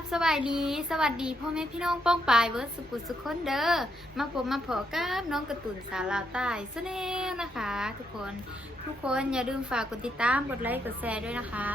บสวัสดี สวัสดีพ่อแม่พี่น้องป้องปายเวิร์สุกุสุคนเด้อมาผมมาพอกับน้องกระตุนสาวลาวใต้ซะแน่นะคะ ทุกคนทุกคนอย่าลืมฝากกดติดตามกดไลค์กดแชร์ด้วยนะคะ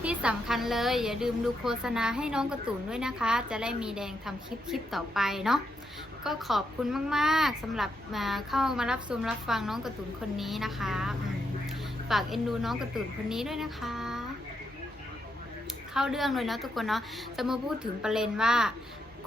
ที่สำคัญเลยอย่าลืมดูโฆษณาให้น้องกระตุนด้วยนะคะ จะได้มีแดงทำคลิปคลิปต่อไปเนาะก็ขอบคุณมาก ๆสำหรับมาเข้ามารับชมรับฟังน้องกระตุนคนนี้นะคะฝากเอ็นดูน้องกระตุนคนนี้ด้วยนะคะ เข้าเรื่องเลยเนาะทุกคนเนาะจะมาพูดถึงประเด็นว่า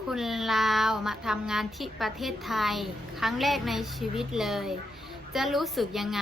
คนลาวมาทำงานที่ประเทศไทย ครั้งแรกในชีวิตเลย จะรู้สึกยังไง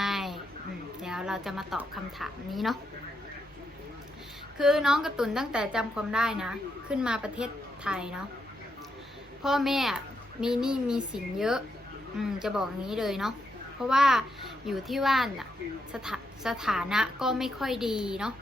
เดี๋ยวเราจะมาตอบคำถามนี้เนาะคือน้องกระตุนตั้งแต่จำความได้นะ ขึ้นมาประเทศไทยเนาะพ่อแม่มีหนี้มีสินเยอะ อืมจะบอกอย่างนี้เลยเนาะเพราะว่าอยู่ที่ว่านสถสถานะก็ไม่ค่อยดีเนาะ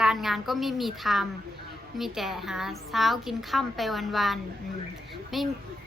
การงานก็ไม่มีทำมีแต่หาเช้ากินค่ำไปวันๆไม่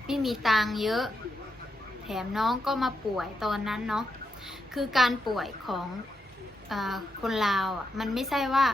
ไม่มีตังค์เยอะ แถมน้องก็มาป่วยตอนนั้นเนาะคือการป่วยของอคนลาวอะมันไม่ใช่ว่า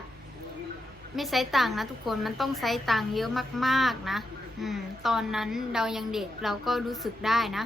ไม่ใช้ตังค์นะทุกคนมันต้องใช้ตังค์เยอะมากๆนะอืมตอนนั้นเรายังเด็กเราก็รู้สึกได้นะ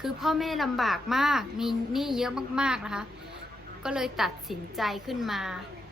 คือพ่อแม่ลำบากมากมีหนี้เยอะมากๆนะคะ ก็เลยตัดสินใจขึ้นมา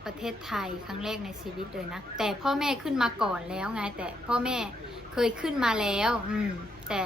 ประเทศไทยครั้งแรกในชีวิตเลยนะ แต่พ่อแม่ขึ้นมาก่อนแล้วไง แต่พ่อแม่เคยขึ้นมาแล้ว อืม แต่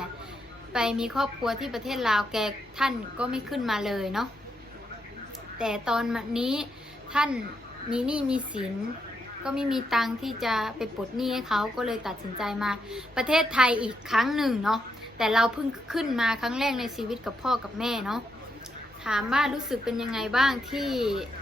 ไปมีครอบครัวที่ประเทศลาวแกท่านก็ไม่ขึ้นมาเลยเนาะแต่ตอนนี้ท่านมีหนี้มีสินก็ไม่มีตังที่จะไปปลดหนี้ให้เขาก็เลยตัดสินใจมาประเทศไทยอีกครั้งหนึ่งเนาะแต่เราเพิ่งขึ้นมาครั้งแรกในชีวิตกับพ่อกับแม่เนาะามว่ารู้สึกเป็นยังไงบ้างที่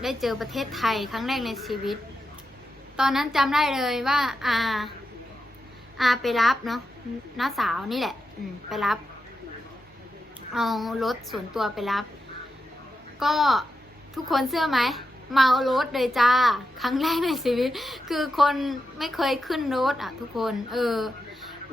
ได้เจอประเทศไทยครั้งแรกในชีวิต ตอนนั้นจำได้เลยว่าอาอาไปรับเนาะน้าสาวนี่แหละ อืมไปรับ เอารถส่วนตัวไปรับ ก็ทุกคนเชื่อไหมเมารถเลยจ้า ครั้งแรกในชีวิต คือคนไม่เคยขึ้นรถอะ ทุกคน เออ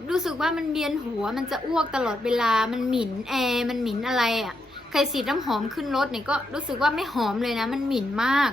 รู้สึกว่ามันเบียนหัวมันจะอ้วกตลอดเวลามันหมิ่นแอร์มันหมิ่นอะไรอะ ใครฉีดน้ำหอมขึ้นรถเนี่ยก็รู้สึกว่าไม่หอมเลยนะ มันหมิ่นมาก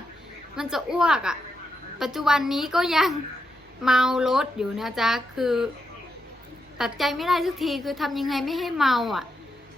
มันจะอ้วกอะ่ะ ปัจจุบันนี้ก็ยังเมารถอยู่นะจ๊ะ คือตัดใจไม่ได้สักทีคือทำยังไงไม่ให้เมาอะ่ะ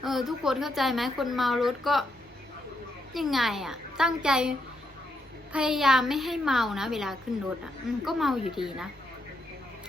เออ ทุกคนเข้าใจไหมคนเมารถก็ยังไงอะ่ะ ตั้งใจพยายามไม่ให้เมานะ เวลาขึ้นรถอะ่ะก็เมาอยู่ดีนะ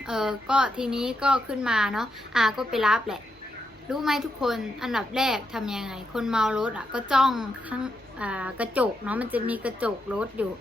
เออก็ทีนี้ก็ขึ้นมาเนาะอาก็ไปรับแหละ รู้ไหมทุกคนอันดับแรกทำยังไง คนเมารถอะ ก็จ้องข้างกระจกเนาะมันจะมีกระจกรถอยู่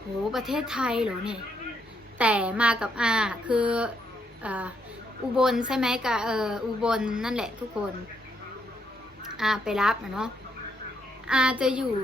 โหประเทศไทยเหรอเนี่ยแต่มากับอาคืออุบลใช่ไหมกับเอออุบลนั่นแหละทุกคนอาไปรับเนาะอาจะอยู่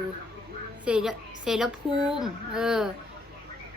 เสรเสรภูมิ เออ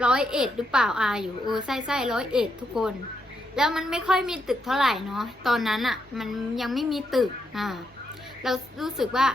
ร้อยเอ็ดหรือเปล่าอาอยู่เออใช่ใช่ร้อยเอ็ดทุกคน แล้วมันไม่ค่อยมีตึกเท่าไหร่เนาะตอนนั้นอะ่ะ มันยังไม่มีตึกอ่าเรารู้สึกว่า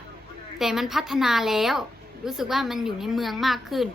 แต่มันพัฒนาแล้ว รู้สึกว่ามันอยู่ในเมืองมากขึ้น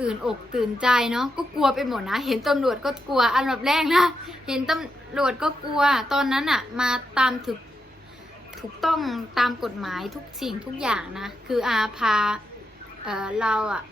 ตื่นอกตื่นใจเนาะก็กลัวไปหมดนะ เห็นตำรวจก็กลัวอันดับแรกนะเห็นตำรวจก็กลัว ตอนนั้นอะ่ะ มาตามถูกถูกต้องตามกฎหมายทุกสิ่งทุกอย่างนะ คืออาพาเอ่อเราอะ่ะ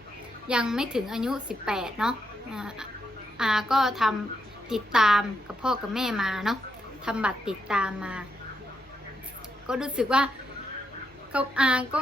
ยังไม่ถึงอายุสิบแปดเนาะอาก็ทำ ติดตามกับพ่อกับแม่มาเนาะทำบัตรติดตามมา ก็รู้สึกว่าเขาอาก็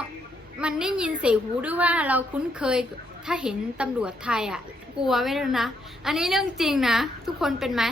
มันได้ยินเสียงหูด้วยว่าเราคุ้นเคยถ้าเห็นตำรวจไทยอะ่ะ กลัวไว้แล้วนะ อันนี้เรื่องจริงนะ ทุกคนเป็นไหม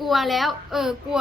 กลัวแล้ว เออกลัว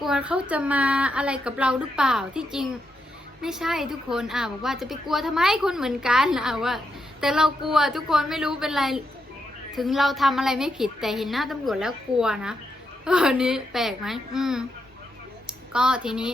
กลัวเขาจะมาอะไรกับเราหรือเปล่าที่จริง ไม่ใช่ทุกคนอ่าบอกว่าจะไปกลัวทำไมคนเหมือนกันอ่าว่า แต่เรากลัวทุกคนไม่รู้เป็นไร ถึงเราทำอะไรไม่ผิดแต่เห็นหน้าตำรวจแล้วกลัวนะเออนี่แปลกไหมอืม ก็ทีนี้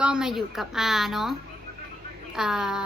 ก็มาอยู่กับอาเนาะอ่า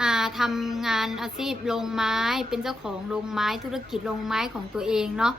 อาทำงานอาชีพโรงไม้เป็นเจ้าของโรงไม้ธุรกิจโรงไม้ของตัวเองเนาะ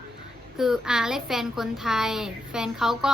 คืออาและแฟนคนไทย แฟนเขาก็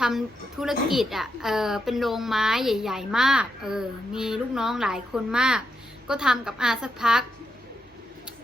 ทำธุรกิจอะ่ะเออเป็นโรงไม้ใหญ่ ๆ มากเออมีลูกน้องหลายคนมาก ก็ทำกับอาสักพัก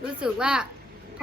รู้สึกว่า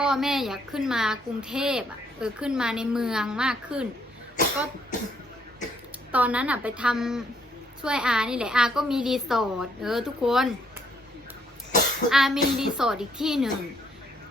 พ่อแม่อยากขึ้นมากรุงเทพอะเออขึ้นมาในเมืองมากขึ้น ก็ตอนนั้นอะไปทำช่วยอานี่แหละอาก็มีรีสอร์ทเออทุกคนอามีรีสอร์ทอีกที่หนึ่ง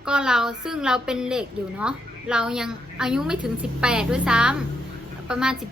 ก็เราซึ่งเราเป็นเหล็กอยู่เนาะเรายังอายุไม่ถึงสิบแปดด้วยซ้ำประมาณสิบ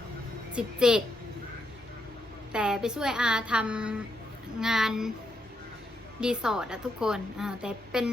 สิบเจ็ดแต่ไปช่วยอาทำงาน รีสอร์ทอะทุกคนอแต่เป็น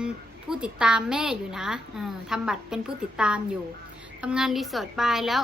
ผู้ติดตามแม่อยู่นะทำบัตรเป็นผู้ติดตามอยู่ทำงานรีสอร์ทไปแล้ว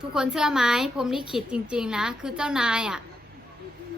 ทุกคนเชื่อไหมผมลิขิตจริง ๆ นะ คือเจ้านายอะ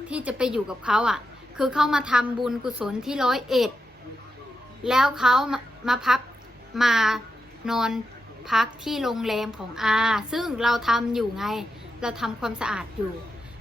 ที่จะไปอยู่กับเขาอะคือเขามาทำบุญกุศลที่ร้อยเอ็ดแล้วเขามามาพักมานอนพักที่โรงแรมของอา ซึ่งเราทำอยู่ไง เราทำความสะอาดอยู่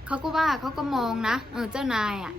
เขาก็ว่าเขาก็มองนะ เออเจ้านายอะ่ะ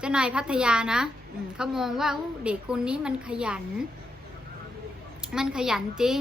เจ้านายพัทยานะอืเขามองว่าเด็กคนนี้มันขยัน มันขยันจริง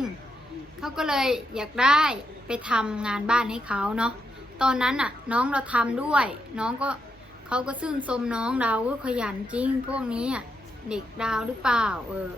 เขาก็เลยอยากได้ไปทำงานบ้านให้เขาเนาะ ตอนนั้นอะ น้องเราทำด้วย น้องก็เขาก็ซื่นชมน้องเราว่าขยันจริง พวกนี้อะเด็กดาวหรือเปล่า เออ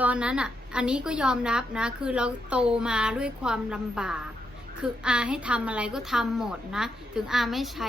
ตอนนั้นอะ อันนี้ก็ยอมรับนะ คือเราโตมาด้วยความลำบาก คืออาให้ทำอะไรก็ทำหมดนะ ถึงอาไม่ใช้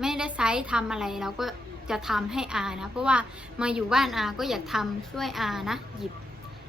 ไม่ได้ใช้ทำอะไรเราก็จะทำให้อานะ เพราะว่ามาอยู่บ้านอาก็อยากทำช่วยอานะ หยิบ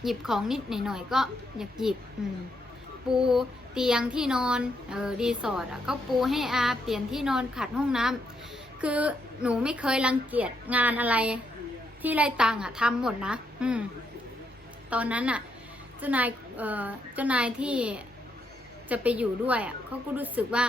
หยิบของนิดหน่อยก็อยากหยิบอืมปูเตียงที่นอนเออรีสอร์ทอะก็ปูให้อาเปลี่ยนที่นอนขัดห้องน้ำคือหนูไม่เคยรังเกียจงานอะไรที่ไรตังอะทำหมดนะ อืม ตอนนั้นอะเจ้านายเออเจ้านายที่จะไปอยู่ด้วยอะเขาก็รู้สึกว่า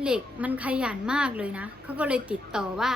เหล็กมันขยันมากเลยนะเขาก็เลยติดต่อว่า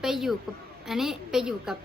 ไปอยู่กับอันนี้ไปอยู่กับ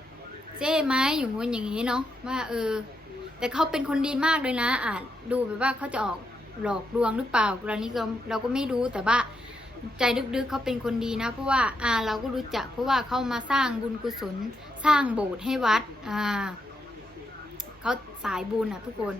เจ้ไหมอยู่งู้นอย่างนี้เนาะว่า เออ แต่เขาเป็นคนดีมากเลยนะอาจดูแบบว่าเขาจะออกหลอกลวงหรือเปล่าเรานี้ก็เราก็ไม่รู้แต่ว่าใจลึกๆเขาเป็นคนดีนะ เพราะว่าอาเราก็รู้จักเพราะว่าเขามาสร้างบุญกุศลสร้างโบสถ์ให้วัดอ่าเขาสายบุญอะทุกคน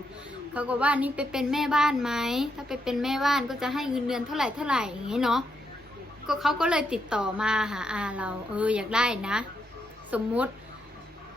เขาก็ว่านี่ไปเป็นแม่บ้านไหมถ้าไปเป็นแม่บ้านก็จะให้เงินเดือนเท่าไหร่เท่าไหร่อย่างนี้เนาะก็เขาก็เลยติดต่อมาหาอาเรา เอออยากได้นะ สมมุติ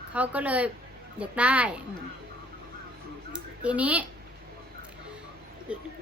เขาก็เลยอยากได้ทีนี้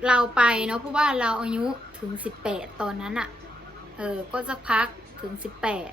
เราไปเนาะเพราะว่าเราอายุถึงสิบแปดตอนนั้นอะเออ ก็สักพักถึงสิบแปด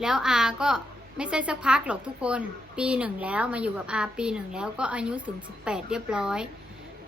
แล้วอาก็ ไม่ใช่สักพักหรอกทุกคน ปีหนึ่งแล้วมาอยู่กับอาปีหนึ่งแล้วก็อายุถึงสิบแปดเรียบร้อย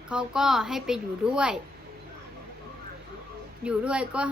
เขาก็ให้ไปอยู่ด้วย อยู่ด้วยก็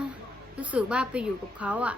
รู้สึกว่าไปอยู่กับเขาอะ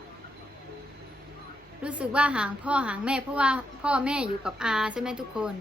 รู้สึกว่าห่างพ่อห่างแม่เพราะว่าพ่อแม่อยู่กับอาใช่ไหมทุกคน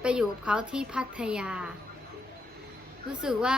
ไปอยู่กับเขาที่พัทยา รู้สึกว่า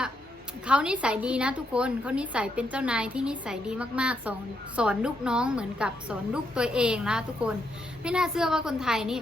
เขานิสัยดีนะทุกคนเขานิสัยเป็นเจ้านายที่นิสัยดีมากๆสอนสอนลูกน้องเหมือนกับสอนลูกตัวเองนะทุกคน ไม่น่าเชื่อว่าคนไทยนี่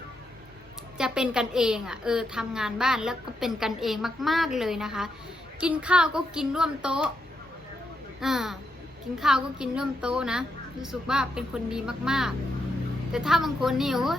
จะเป็นกันเองอะ่ะเออทำงานบ้านแล้วก็เป็นกันเองมาก ๆเลยนะคะ กินข้าวก็กินร่วมโต๊ะอ่ากินข้าวก็กินร่วมโต๊ะนะรู้สึกว่าเป็นคนดีมากๆ แต่ถ้าบางคนนี่โอ้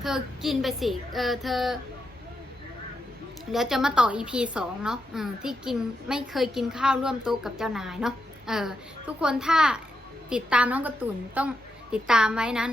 เธอกินไปสิเออเธอ เดี๋ยวจะมาต่อ EP สองเนาะที่กินไม่เคยกินข้าวร่วมโต๊ะกับเจ้านายเนาะเออ ทุกคนถ้าติดตามน้องกระตุนต้องติดตามไว้นั้น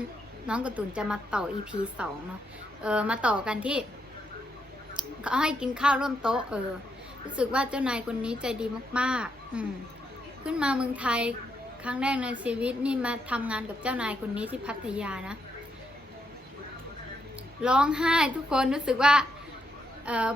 น้องกระตุนจะมาต่อ EP สองเนาะเออ มาต่อกันที่เขาให้กินข้าวร่วมโต๊ะ เออ รู้สึกว่าเจ้านายคนนี้ใจดีมากๆ อืม ขึ้นมาเมืองไทยครั้งแรกในชีวิตนี่มาทำงานกับเจ้านายคนนี้ที่พัทยานะร้องไห้ทุกคนรู้สึกว่า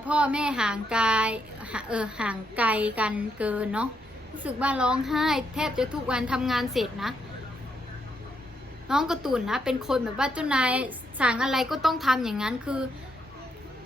พ่อแม่ห่างไกลหาเออห่างไกลกันเกินเนาะรู้สึกว่าร้องไห้ แทบจะทุกวันทำงานเสร็จนะ น้องกระตุนนะเป็นคนแบบว่าเจ้านายสั่งอะไรก็ต้องทำอย่างนั้นคือ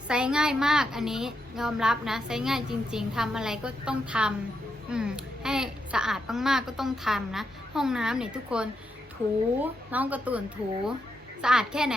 ใช้ง่ายมากอันนี้ยอมรับนะใช้ง่ายจริง ๆทำอะไรก็ต้องทำอืมให้สะอาดมากๆก็ต้องทำนะ ห้องน้ำเนี่ยทุกคนถูน้องกระตุนถู สะอาดแค่ไหน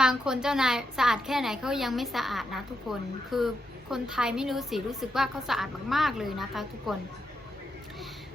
บางคนเจ้านายสะอาดแค่ไหนเขายังไม่สะอาดนะทุกคน คือคนไทยไม่รู้สิรู้สึกว่าเขาสะอาดมากๆเลยนะคะ ทุกคน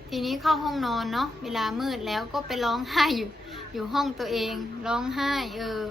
ทีนี้เข้าห้องนอนเนาะเวลามืดแล้วก็ไปร้องไห้อยู่อยู่ห้องตัวเอง ร้องไห้เออ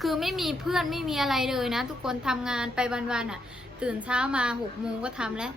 คือไม่มีเพื่อนไม่มีอะไรเลยนะ ทุกคนทำงานไปวันๆอะ ตื่นเช้ามาหกโมงก็ทำแล้ว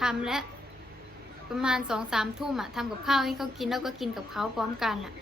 ทำแล้ว ประมาณสองสามทุ่มอะทำกับข้าวให้เขากินแล้วก็กินกับเขาพร้อมกันอะ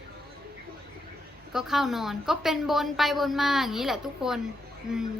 ก็เข้านอน ก็เป็นบนไปบนมาอย่างนี้แหละทุกคน อืม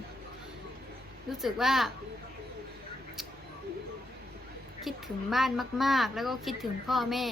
รู้สึกว่า คิดถึงบ้านมาก ๆ แล้วก็คิดถึงพ่อแม่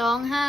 ร้องไห้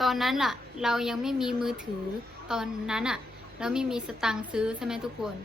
ตอนนั้นล่ะเรายังไม่มีมือถือตอนนั้นอะเราไม่มีสตังค์ซื้อใช่ไหมทุกคน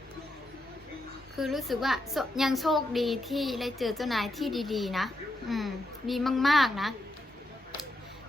คือรู้สึกว่ายังโชคดีที่ได้เจอเจ้านายที่ดี ๆ นะ อืม ดีมาก ๆ นะ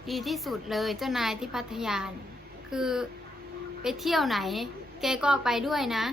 ดีที่สุดเลยเจ้านายที่พัทยานคือ ไปเที่ยวไหน แกก็ไปด้วยนะ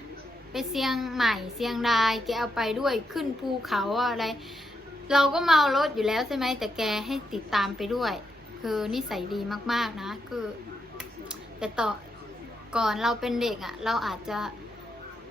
ไปเชียงใหม่เชียงราย แกเอาไปด้วยขึ้นภูเขาอะไร เราก็เมารถอยู่แล้วใช่ไหมแต่แกให้ติดตามไปด้วย คือนิสัยดีมาก ๆนะ คือ แต่ต่อก่อนเราเป็นเด็กอะ่ะ เราอาจจะ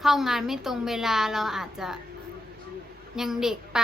เข้างานไม่ตรงเวลาเราอาจจะยังเด็กไป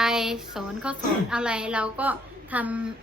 สอนเขาสอนอะไร เราก็ท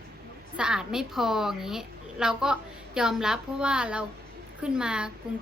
ำสะอาดไม่พออย่างนี้ เราก็ยอมรับเพราะว่าเรา ขึ้นมากรุง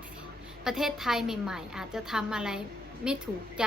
ประเทศไทยใหม่ ๆ อาจจะทำอะไรไม่ถูกใจ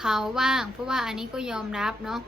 เขาบ้าง เพราะว่าอันนี้ก็ยอมรับเนาะ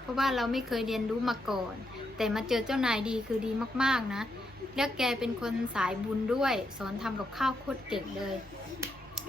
เพราะว่าเราไม่เคยเรียนรู้มาก่อน แต่มาเจอเจ้านายดีคือดีมากๆนะ แล้วแกเป็นคนสายบุญด้วย สอนทำกับข้าวโคตรเก่งเลย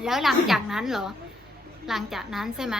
แล้วหลังจากนั้นเหรอ หลังจากนั้นใช่ไหม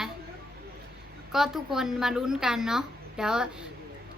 ก็ทุกคนมาลุ้นกันเนาะเดี๋ยว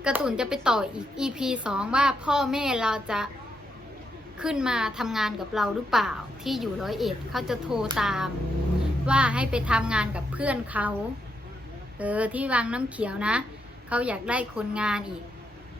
กระตุนจะไปต่ออีก EP สองว่าพ่อแม่เราจะ ขึ้นมาทำงานกับเราหรือเปล่าที่อยู่ร้อยเอ็ดเขาจะโทรตาม ว่าให้ไปทำงานกับเพื่อนเขาเออที่วังน้ำเขียวนะเขาอยากได้คนงานอีก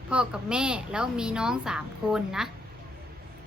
พ่อกับแม่แล้วมีน้องสามคนนะ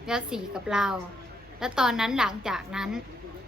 แล้วสี่กับเรา แล้วตอนนั้นหลังจากนั้น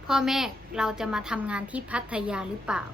พ่อแม่เราจะมาทำงานที่พัทยาหรือเปล่า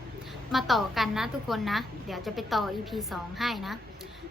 มาต่อกันนะทุกคนนะ เดี๋ยวจะไปต่อ EP 2 ให้นะ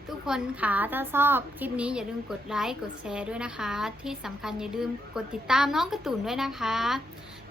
ทุกคนคะถ้าชอบคลิปนี้อย่าลืมกดไลค์กดแชร์ด้วยนะคะ ที่สำคัญอย่าลืมกดติดตามน้องกระตุนด้วยนะคะ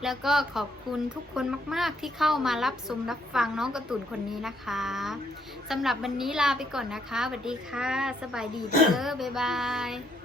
แล้วก็ขอบคุณทุกคนมาก ๆ ที่เข้ามารับชมรับฟังน้องกระตุนคนนี้นะคะสำหรับวันนี้ลาไปก่อนนะคะสวัสดีค่ะ สบายดีเด้อบ๊ายบาย